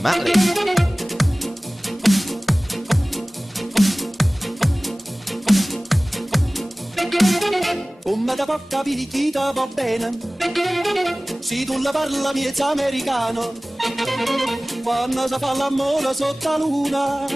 Marley. Come da chi ti va bene Se tu la parla miezza americano Quando si fa l'amore sotto la luna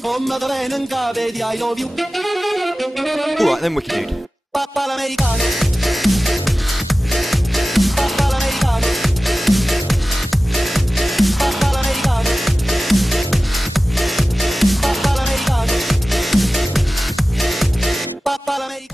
Come da bene in capo di I love you Alright then, Wicked Dude. Papà l'americano l'americano